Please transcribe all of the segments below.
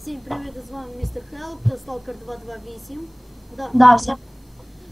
Всім привіт, з вами містер Хелп та Stalker 228. Да. Да, все.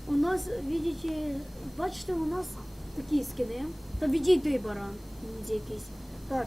У нас, видите, бачите, у нас такі скини. Та відійди баран, ніде якийсь. Так,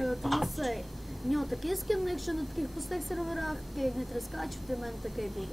е, тому цей. В нього такий скин, ну, якщо на таких пустих серверах, як не трескачувати, в мене такий буде.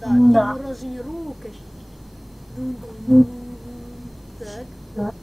Да, М, ті да. морожені руки. Дун-дун-дун. Так.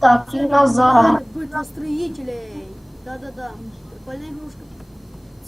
Так, і у нас зараз. Битва строїтелей. Да-да-да. Прикольна ігрушка.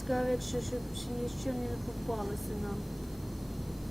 Цікаво, якщо ще, ще нічого не попалося нам.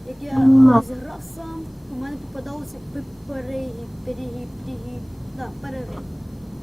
Як я Ну. зіграв сам, у мене попадалося пе- перегиб, перегиб, перегиб. Да, перегиб.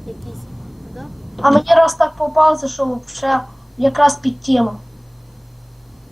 Якийсь. Да? А мені раз так попався, що вже якраз під тему.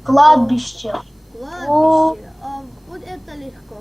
Кладбище. Кладбище. А от це легко.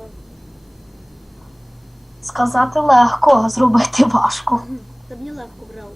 Сказати легко, зробити важко. Та мені легко брав.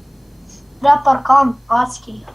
Пря паркан адський.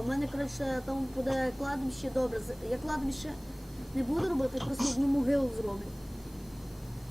А в мене, коротше, там буде кладбище добре. Я кладбище не буду робити, просто одну могилу зроблю.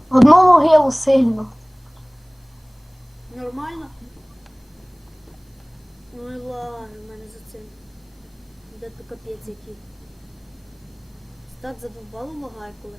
Одну могилу сильно. Нормально? Ну і ладно, в мене за цим. Де то капець який. Так задовбало лагає коли.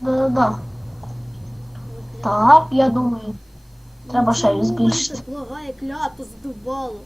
Да-да-да. Так, я думаю. Треба ще її збільшити. лагає клято задовбало.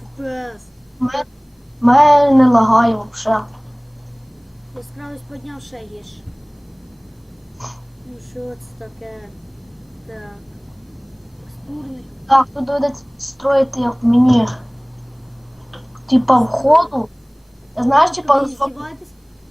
ФПС. Ми, ми не лагаємо вже. Яскравість підняв ще гірше. Ну що це таке? Так. Текстурний. Так, тут доведеться строїти як мені. Типа входу. Я знаєш, типа?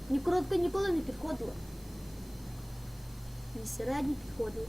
Ні коротко ніколи не підходила. Ні середньо підходила.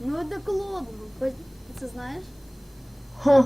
Ну це колодно. Ти це знаєш? Хм.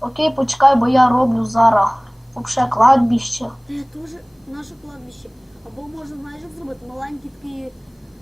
Окей, почекай, бо я роблю зараз вообще кладбище. Я теж наше кладбище. Або можна, знаєш, як зробити маленькі такі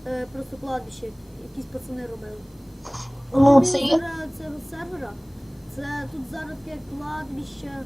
е, просто кладбище, якісь пацани робили. Ну, це є. цього сервера. Це тут зараз таке кладбище,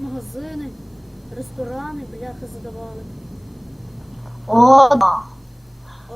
магазини, ресторани, бляха задавали. О, да.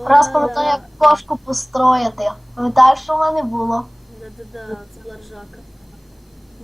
Раз О, пам'ятаю, як кошку построїти. Пам'ятаєш, що в мене було? Да-да-да, це була ржака.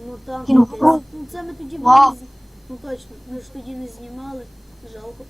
Ну там таке. Ну це ми тоді Вау. не з- Ну точно, ми ж тоді не знімали. Жалко.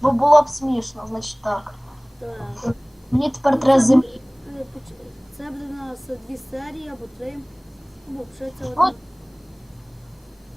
Бо було б смішно, значить так. Так. Мені тепер треба землі. Е, поч- Це буде у нас дві серії або три. Або вже це Ну, одна.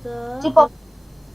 Так. Типа,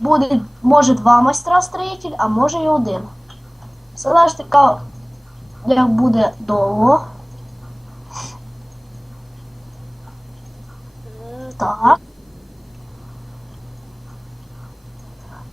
буде, може, два майстра строїтель, а може і один. Залежить, яка, як буде довго. Так.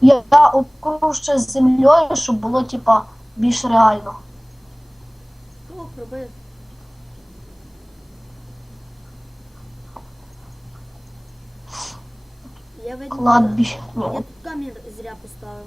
Я я ще з землею, щоб було, типа, більш реально. Роби. Я видно. Кладбище. Я тут камінь зря поставив.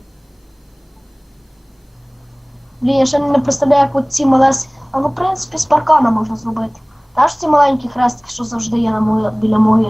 Блін, я ще не представляю, як от ці малес. А ну, в принципі, з паркана можна зробити. Та ж ці маленькі хрестики, що завжди є на моє, біля могилі.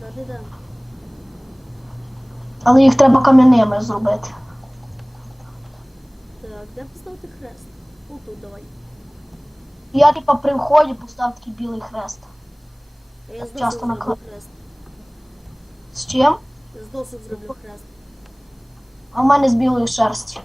Да-да-да. Але їх треба кам'яними зробити. Так, де поставити хрест? Отут давай. Я, типа, при вході поставив такий білий хрест. А я з Часто досок зроблю накла- хрест. З чим? Я з досок зроблю хрест. А в мене з білої шерсті.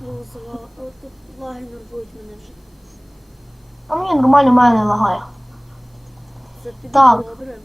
Ну, зла... От тут лаги нервують мене вже. А мені нормально в мене не лагає. Це тобі Так. добре.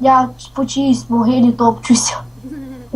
Я по чиїсь могилі топчуся.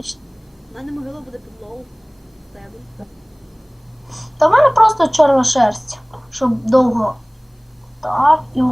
У мене могила буде під лоу. В тебе. Та в мене просто чорна шерсть, щоб довго. Так, і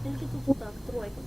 Скільки тут так? Тройка.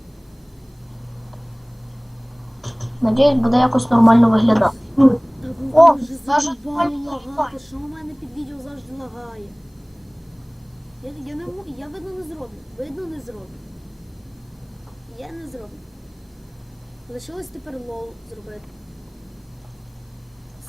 Надіюсь, буде якось нормально виглядати. Та О, даже нормально лагає. Що у мене під відео завжди лагає? Я, я не я видно не зроблю. Видно не зроблю. Я не зроблю. Лишилось тепер лоу зробити.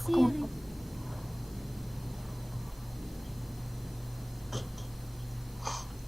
Сірий.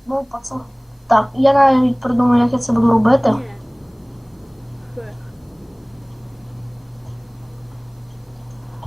Ну, пацан. Так, я навіть придумав, як я це буду робити. Ні.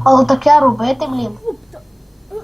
Але таке робити, блін. Оп, та- е.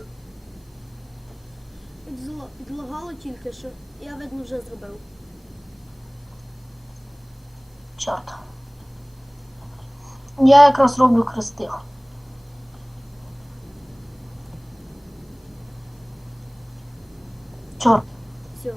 Підлагало тільки що. Я видно вже зробив. Чорт. Я якраз роблю хрести. Чорт, Все.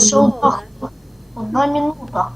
Ще одна, одна минута.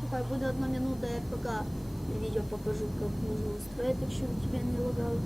Слухай, буде одна минута, я пока видео покажу, как нужно устроить, так что тебя не лагало.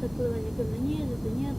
Так плавание ко мне, это нет.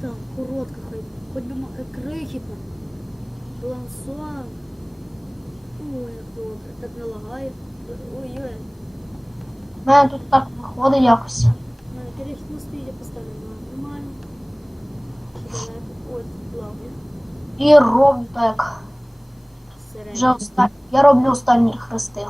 Там, коротко, хоть, хоть бы ма- крихітно. Балансуа. Ой, як добре. Так не лагає. Ой-ой. У мене тут так виходить якось. У мене крихітно стоїть, я поставлю нормально. Ой, плаває. І роблю так. Вже останні. Я роблю останні хрести.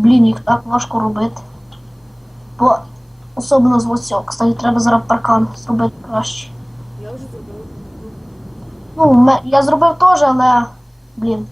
Блін, їх так важко робити. Бо особливо з оцього. Кстати, треба зараз паркан зробити краще. Я вже зробив. Ну, я зробив теж, але. Блін.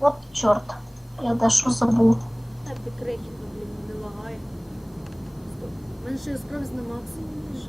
От чорт. Я дещо забув. Так ти крихітно, блін, не лагає. У мене ще яскравість на максимумі ж.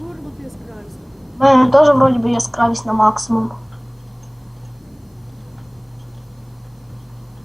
Горбо ти яскравість. У мене теж вроді би яскравість на максимум.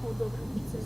О, добре, це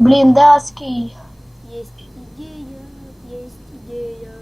зніму. Блін. Есть идея, есть идея.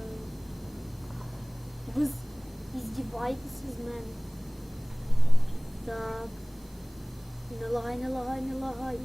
Ви з- издіваєтеся з мене. Так. Не лагай, не лагай, не лагай.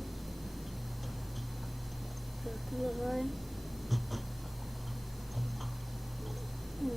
Так, не лагай.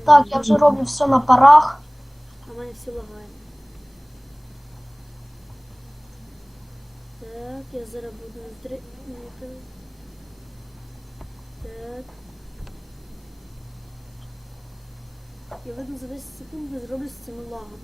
Так, я вже роблю все на парах. А мене все лагає. Так, я зараз буду три. Так. Я видно за 10 секунд зроблю з цим лагом.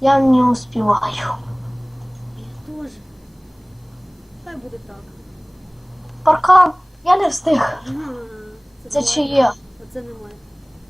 Я не успіваю. Я теж. Хай буде так. Паркан, я не встиг. Ага, Це моє. чиє? Оце не моє.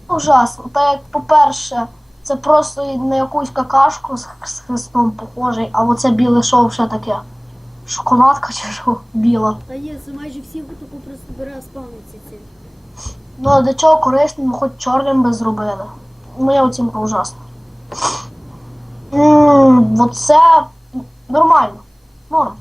Ужасно. Так як, по-перше, це просто на якусь какашку з, з хрестом похожий, а оце біле шоу ще таке. Шоколадка чи що біла. Та є, це майже всі таку просто бере спавниці ці. Ну а для чого корисно, ну хоч чорним би зробили. Моя оцінка ужасна. Ммм, оце нормально. Норм.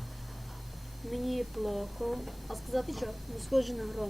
Мені плохо. А сказати що? Не схоже на гроб.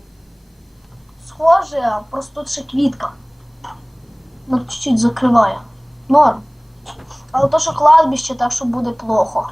Схоже, просто тут ще квітка. Ну, чуть-чуть закриває. Норм. Але то, що кладбище, так що буде плохо.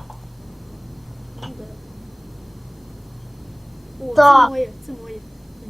О, Так. це моє, це моє.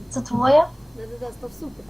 Це твоє? Да-да-да, став супер.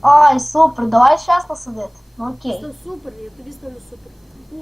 Ай, супер, давай чесно сидити. Ну окей. Став супер, я тобі ставлю супер.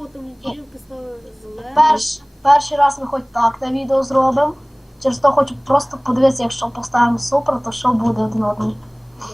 О, там дірівка стала зелена. Перш, перший раз ми хоч так на відео зробимо. Через то хочу просто подивитися, якщо поставимо супер, то що буде один одній.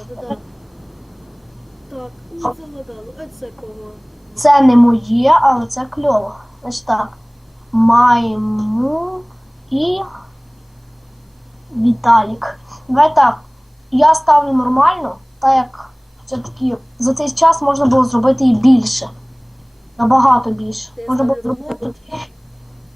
Да-да-да. Так, це лагало. А це кого? Це не моє, але це кльово. Значить так. Маймун і Віталік. Давай так. Я ставлю нормально, так як все-таки за цей час можна було зробити і більше. Набагато більше. Ти Можна було зробити.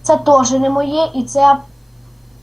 Це теж не моє і це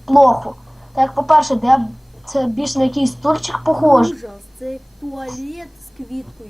плохо. Так як, по-перше, де це більш на якийсь стульчик похоже. Ужас, це як туалет квіткою.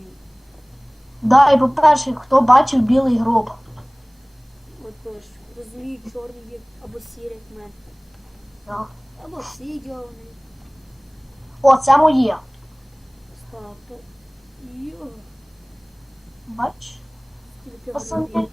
Да, і по-перше, хто бачив білий гроб. Отож, розумію, чорний є, або сірий, як в мене. Да. Або ідеальні. О, це моє. Став. Йо, Бач? скільки Пацани, гробів.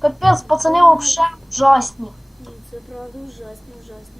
капець, пацани взагалі ужасні. Ну, це правда ужасно, ужасно.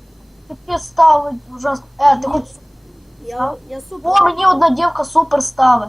Капець ставить ужасно. Е, ти хоч. Я, я супер. О, мені одна дівка супер ставить.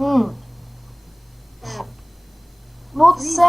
М, Ну це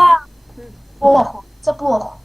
плохо. Це плохо.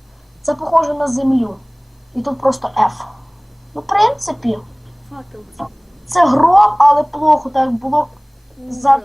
Це похоже на землю. І тут просто F. Ну, в принципі, факел. це. гроб, але плохо, так було. Ну, За-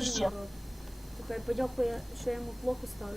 ще. на гроб. Подякую, що я йому плохо ставлю.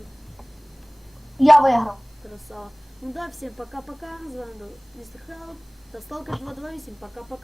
Я виграв. Красава. Ну да, всем пока-пока. З вами был мистер Хелп. Та Сталкер 228. Пока-пока.